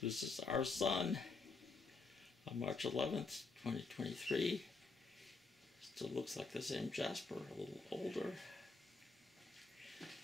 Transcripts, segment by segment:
This is our son on March 11th, 2023. Still looks like the same Jasper, a little older.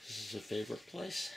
This is a favorite place.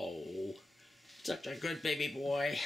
Oh, such a good baby boy.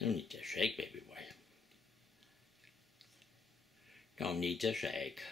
No need to shake, baby Don't need to shake.